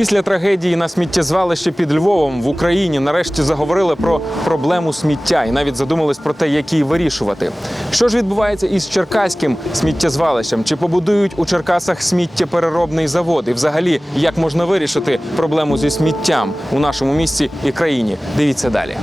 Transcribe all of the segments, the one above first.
Після трагедії на сміттєзвалищі під Львовом в Україні нарешті заговорили про проблему сміття і навіть задумались про те, як її вирішувати. Що ж відбувається із черкаським сміттєзвалищем? Чи побудують у Черкасах сміттєпереробний завод? І взагалі, як можна вирішити проблему зі сміттям у нашому місті і країні? Дивіться далі.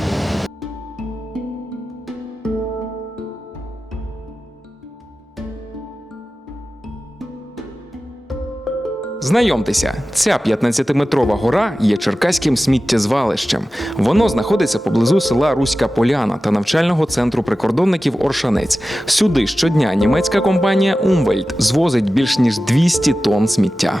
Знайомтеся, ця 15-метрова гора є черкаським сміттєзвалищем. Воно знаходиться поблизу села Руська Поляна та навчального центру прикордонників Оршанець. Сюди щодня німецька компанія Умвельт звозить більш ніж 200 тонн сміття.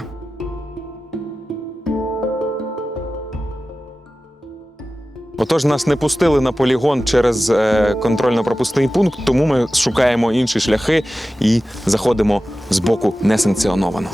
Отож, нас не пустили на полігон через е, контрольно-пропускний пункт, тому ми шукаємо інші шляхи і заходимо з боку несанкціоновано.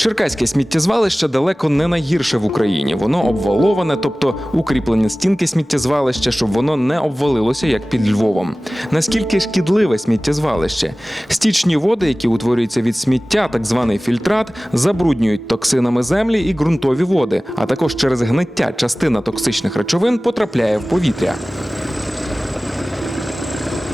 Черкаське сміттєзвалище далеко не найгірше в Україні. Воно обваловане, тобто укріплені стінки сміттєзвалища, щоб воно не обвалилося як під Львовом. Наскільки шкідливе сміттєзвалище? Стічні води, які утворюються від сміття, так званий фільтрат, забруднюють токсинами землі і ґрунтові води, а також через гниття частина токсичних речовин потрапляє в повітря.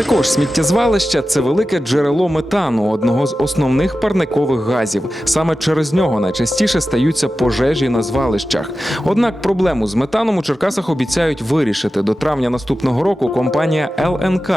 Також сміттєзвалище це велике джерело метану, одного з основних парникових газів. Саме через нього найчастіше стаються пожежі на звалищах. Однак проблему з метаном у Черкасах обіцяють вирішити. До травня наступного року компанія ЛНК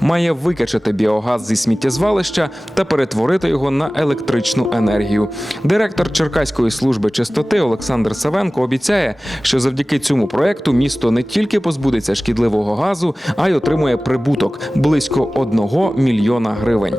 має викачати біогаз зі сміттєзвалища та перетворити його на електричну енергію. Директор Черкаської служби чистоти Олександр Савенко обіцяє, що завдяки цьому проекту місто не тільки позбудеться шкідливого газу, а й отримує прибуток близько 1 мільйона гривень.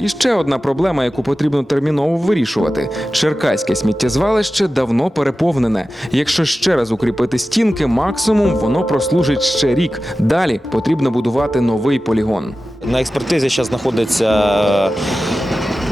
І ще одна проблема, яку потрібно терміново вирішувати: черкаське сміттєзвалище давно переповнене. Якщо ще раз укріпити стінки, максимум воно прослужить ще рік. Далі потрібно будувати новий полігон. На експертизі зараз знаходиться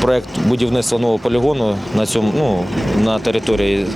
проект будівництва нового полігону на цьому ну, на території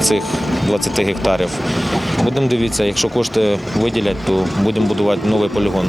цих 20 гектарів. Будемо дивитися, якщо кошти виділять, то будемо будувати новий полігон.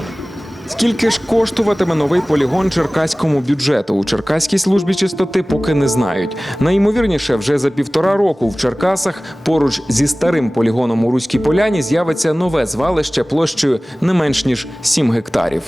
Скільки ж коштуватиме новий полігон черкаському бюджету? У Черкаській службі чистоти поки не знають. Найімовірніше, вже за півтора року в Черкасах поруч зі старим полігоном у Руській Поляні з'явиться нове звалище площею не менш ніж 7 гектарів.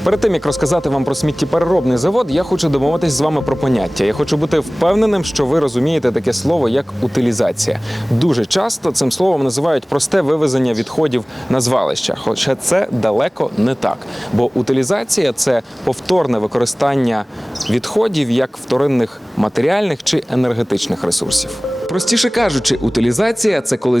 Перед тим як розказати вам про сміттєпереробний завод, я хочу домовитись з вами про поняття. Я хочу бути впевненим, що ви розумієте таке слово як утилізація. Дуже часто цим словом називають просте вивезення відходів на звалища. Хоча це далеко не так. Бо утилізація це повторне використання відходів як вторинних матеріальних чи енергетичних ресурсів. Простіше кажучи, утилізація це коли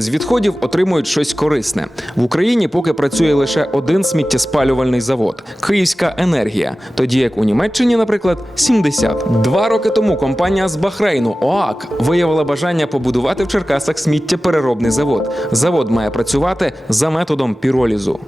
з відходів отримують щось корисне. В Україні поки працює лише один сміттєспалювальний завод Київська енергія. Тоді як у Німеччині, наприклад, 70. Два роки тому компанія з Бахрейну ОАК виявила бажання побудувати в Черкасах сміттєпереробний завод. Завод має працювати за методом піролізу.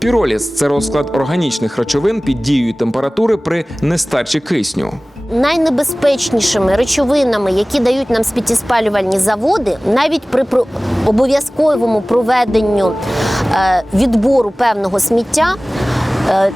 Піроліз це розклад органічних речовин під дією температури при нестачі кисню. Найнебезпечнішими речовинами, які дають нам сміттєспалювальні заводи, навіть при обов'язковому проведенню е, відбору певного сміття. Е,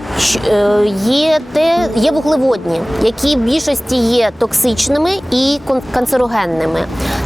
е, Є те, є вуглеводні, які в більшості є токсичними і канцерогенними.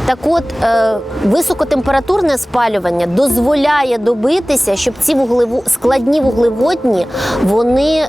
Так от, е, високотемпературне спалювання дозволяє добитися, щоб ці вуглево- складні вуглеводні вони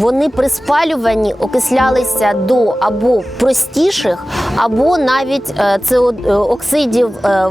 вони при спалюванні окислялися до або простіших, або навіть е, це оксидів, е, е,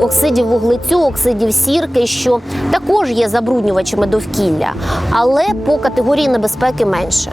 оксидів вуглецю, оксидів сірки, що також є забруднювачами довкілля, але по категорії небезпеки менше.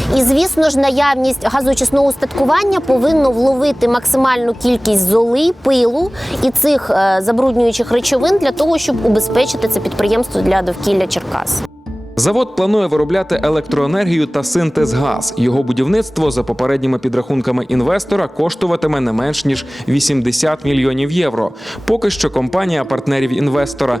І звісно ж, наявність газоочисного устаткування повинно вловити максимальну кількість золи, пилу і цих е, забруднюючих речовин для того, щоб убезпечити це підприємство для довкілля Черкас. Завод планує виробляти електроенергію та синтез газ. Його будівництво, за попередніми підрахунками інвестора, коштуватиме не менш ніж 80 мільйонів євро. Поки що компанія партнерів інвестора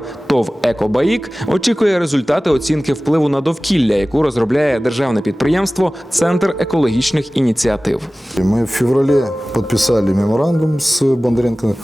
ТОВ Екобаїк очікує результати оцінки впливу на довкілля, яку розробляє державне підприємство Центр екологічних ініціатив. Мы в феврале подписали меморандум с Бондаренко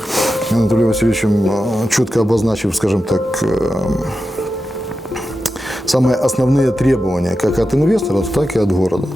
Анатолием Васильевичем, э, четко обозначив, скажем так, э, самые основные требования как от инвесторов, так и от города.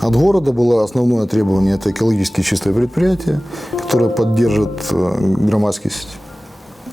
От города было основное требование – это экологически чистое предприятие, которое поддержит э, громадскость.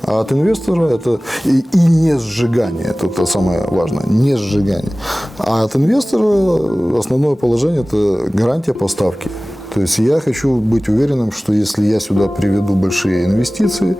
А от инвестора это и, и не сжигание, это, это самое важное, не сжигание. А от инвестора основное положение – это гарантия поставки. То есть я хочу быть уверенным, что если я сюда приведу большие инвестиции,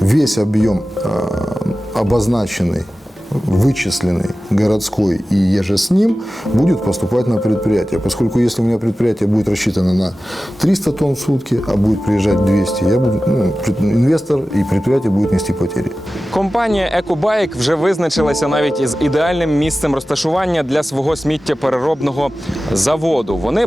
весь объем э, обозначенный, вычисленный городской и еже с ним будет поступать на предприятие. Поскольку если у меня предприятие будет рассчитано на 300 тонн в сутки, а будет приезжать 200, я буду, ну, инвестор и предприятие будет нести потери. Компанія Екобайк вже визначилася навіть із ідеальним місцем розташування для свого сміттєпереробного заводу. Вони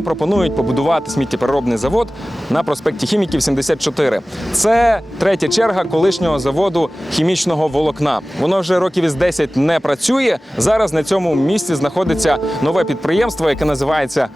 пропонують побудувати сміттєпереробний завод на проспекті Хіміків 74. Це третя черга колишнього заводу хімічного волокна. Воно вже років із 10 не працює. Зараз на цьому місці знаходиться нове підприємство, яке називається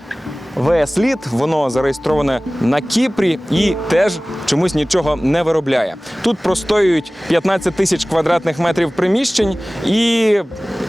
ВС Літ, воно зареєстроване на Кіпрі і теж чомусь нічого не виробляє. Тут простоюють 15 тисяч квадратних метрів приміщень і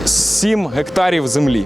7 гектарів землі.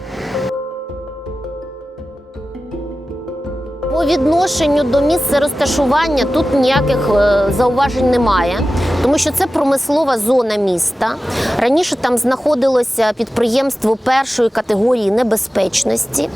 По відношенню до місця розташування тут ніяких е, зауважень немає, тому що це промислова зона міста. Раніше там знаходилося підприємство першої категорії небезпечності,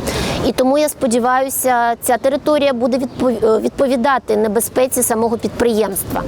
і тому я сподіваюся, ця територія буде відпов- відповідати небезпеці самого підприємства.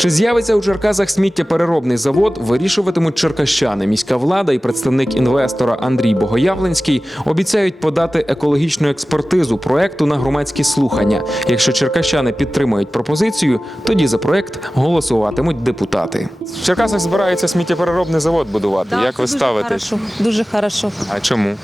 Чи з'явиться у Черкасах сміттєпереробний завод, вирішуватимуть черкащани. Міська влада і представник інвестора Андрій Богоявленський обіцяють подати екологічну експертизу проекту на громадські слухання. Якщо черкащани підтримують пропозицію, тоді за проект голосуватимуть депутати. В Черкасах збираються сміттєпереробний завод будувати. Так, це дуже Хорошо, дуже хорошо. А чому?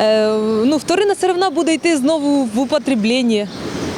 Е, ну, вторинна сировина буде йти знову в употреблення.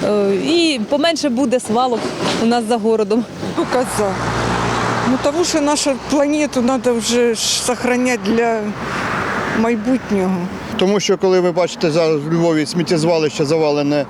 Е, і поменше буде свалок у нас за городом. Ну, коза. Ну, тому що нашу планету треба вже сохраняти для майбутнього. Тому що коли ви бачите зараз в Львові сміттєзвалище завалене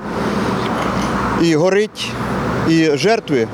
і горить, і жертви,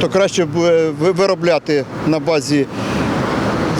то краще б е, виробляти на базі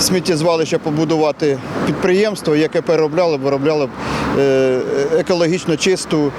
сміттєзвалища, побудувати підприємство, яке переробляло виробляло б е, екологічно чисту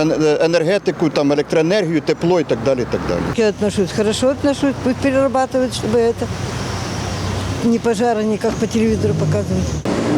ен- е, енергетику, там, електроенергію, тепло і так далі. І так далі. Я отношусь, хорошо отношусь, пусть перерабатывают, чтобы это ни пожара, ни как по телевизору показывают.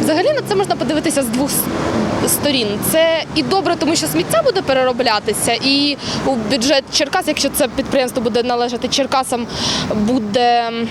Взагалі на це можна подивитися з двох с- сторін. Це і добре, тому що сміття буде перероблятися, і у бюджет Черкас, якщо це підприємство буде належати Черкасам, буде м,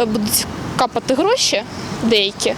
е, будуть капати гроші деякі.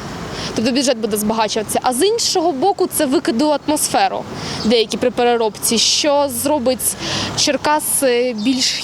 Тобто бюджет буде збагачуватися. А з іншого боку, це викиди атмосферу деякі при переробці, що зробить Черкаси більш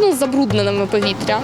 ну, забрудненими повітря.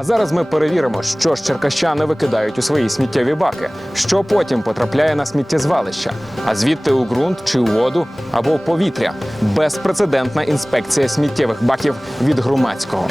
А зараз ми перевіримо, що ж черкащани викидають у свої сміттєві баки, що потім потрапляє на сміттєзвалища, а звідти у ґрунт чи у воду або в повітря. Безпрецедентна інспекція сміттєвих баків від громадського.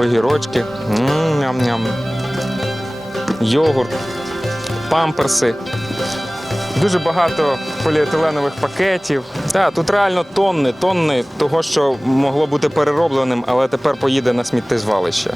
Огірочки, ням-ням. йогурт, памперси. Дуже багато поліетиленових пакетів. Та, тут реально тонни, тонни того, що могло бути переробленим, але тепер поїде на сміттєзвалище.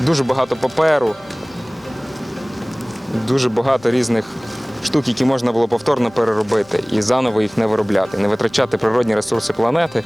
Дуже багато паперу, дуже багато різних штук, які можна було повторно переробити і заново їх не виробляти, не витрачати природні ресурси планети,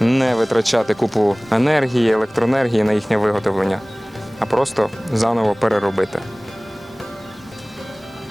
не витрачати купу енергії, електроенергії на їхнє виготовлення, а просто заново переробити.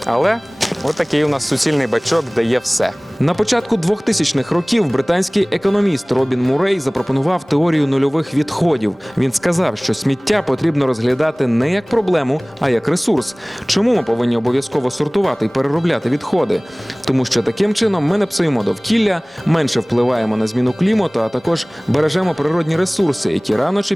Але от такий у нас суцільний бачок, де є все. На початку 2000-х років британський економіст Робін Мурей запропонував теорію нульових відходів. Він сказав, що сміття потрібно розглядати не як проблему, а як ресурс. Чому ми повинні обов'язково сортувати і переробляти відходи? Тому що таким чином ми не псуємо довкілля, менше впливаємо на зміну клімату, а також бережемо природні ресурси, які рано чи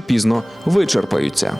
пізно вичерпаються.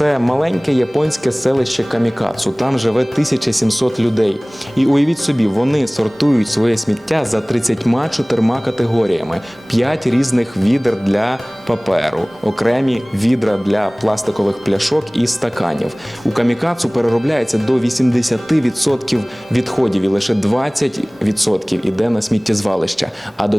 Це маленьке японське селище Камікацу. Там живе 1700 людей. І уявіть собі, вони сортують своє сміття за 34 категоріями: 5 різних відер для паперу, окремі відра для пластикових пляшок і стаканів. У камікацу переробляється до 80% відходів, і лише 20% іде на сміттєзвалища. А до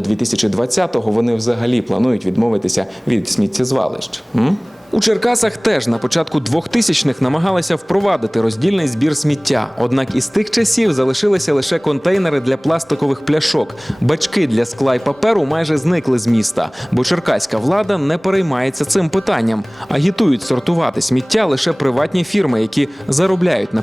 2020-го вони взагалі планують відмовитися від сміттєзвалищ. М? У Черкасах теж на початку 2000-х намагалися впровадити роздільний збір сміття. Однак із тих часів залишилися лише контейнери для пластикових пляшок. Бачки для скла й паперу майже зникли з міста, бо черкаська влада не переймається цим питанням. Агітують сортувати сміття лише приватні фірми, які заробляють на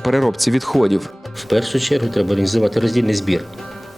переробці відходів. В першу чергу треба організувати роздільний збір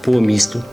по місту,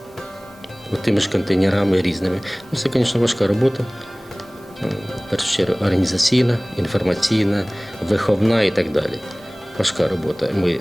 тими ж контейнерами різними. Ну, це, звісно, важка робота. Е, В першу чергу організаційна, інформаційна, виховна і так далі. Важка робота. Ми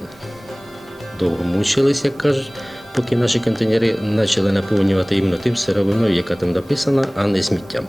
довго мучились, як кажуть, поки наші контейнери почали наповнювати іменно тим сировиною, яка там написана, а не сміттям.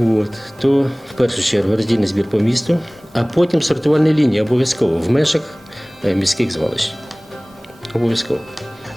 От, то в першу чергу роздільний збір по місту, а потім сортувальні лінії обов'язково в межах е, міських звалищ. Обов'язково.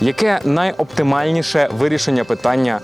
Яке найоптимальніше вирішення питання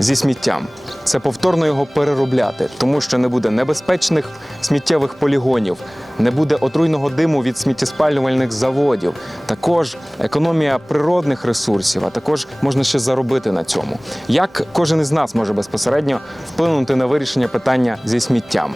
зі сміттям? Це повторно його переробляти, тому що не буде небезпечних сміттєвих полігонів, не буде отруйного диму від сміттєспалювальних заводів, також економія природних ресурсів, а також можна ще заробити на цьому. Як кожен із нас може безпосередньо вплинути на вирішення питання зі сміттям?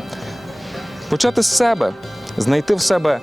Почати з себе, знайти в себе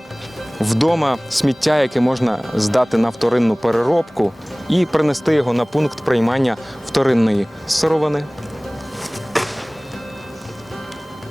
вдома сміття, яке можна здати на вторинну переробку, і принести його на пункт приймання вторинної сировини.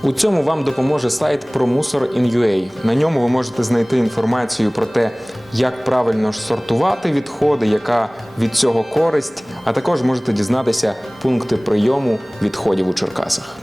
У цьому вам допоможе сайт ProMusor.in.ua. На ньому ви можете знайти інформацію про те, як правильно сортувати відходи, яка від цього користь, а також можете дізнатися пункти прийому відходів у Черкасах.